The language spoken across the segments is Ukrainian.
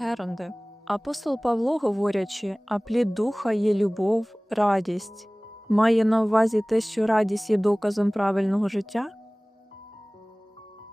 Геронде, апостол Павло, говорячи, а плід духа є любов, радість, має на увазі те, що радість є доказом правильного життя?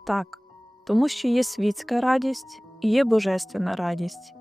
Так, тому що є світська радість і є божественна радість.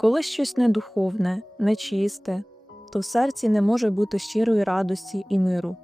Коли щось недуховне, нечисте, то в серці не може бути щирої радості і миру.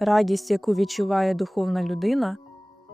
Радість, яку відчуває духовна людина,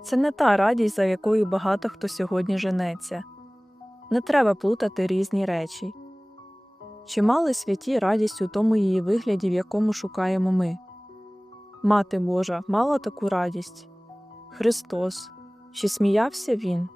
це не та радість, за якою багато хто сьогодні женеться. Не треба плутати різні речі. Чи мали святі радість у тому її вигляді, в якому шукаємо ми? Мати Божа мала таку радість? Христос. Чи сміявся Він?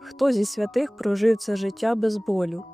Хто зі святих прожив це життя без болю?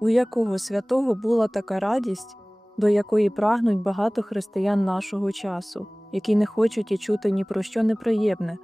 У якого святого була така радість, до якої прагнуть багато християн нашого часу, які не хочуть і чути ні про що неприємне,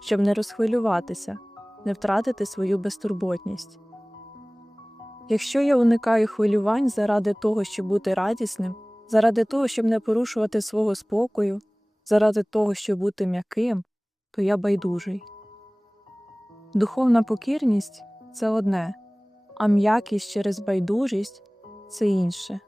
щоб не розхвилюватися, не втратити свою безтурботність. Якщо я уникаю хвилювань заради того, щоб бути радісним, заради того, щоб не порушувати свого спокою, заради того, щоб бути м'яким, то я байдужий. Духовна покірність це одне, а м'якість через байдужість це інше.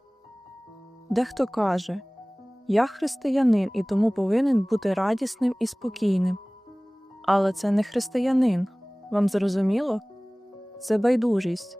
Дехто каже Я християнин і тому повинен бути радісним і спокійним. Але це не християнин. Вам зрозуміло? Це байдужість,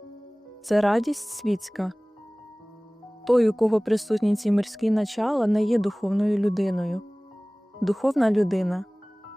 це радість світська. Той, у кого присутні ці мирські начала, не є духовною людиною. Духовна людина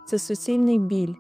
це суцільний біль,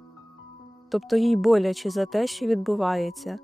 тобто їй боляче за те, що відбувається,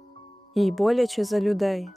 їй боляче за людей,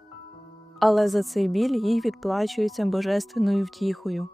але за цей біль їй відплачується божественною втіхою.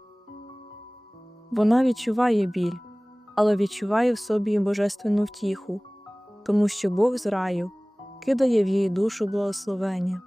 Вона відчуває біль, але відчуває в собі божественну втіху, тому що Бог з раю кидає в її душу благословення,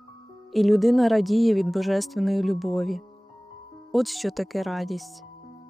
і людина радіє від божественної любові. От що таке радість,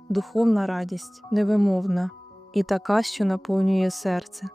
духовна радість, невимовна і така, що наповнює серце.